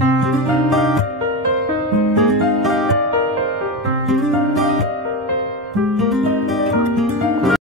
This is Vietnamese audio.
thank you.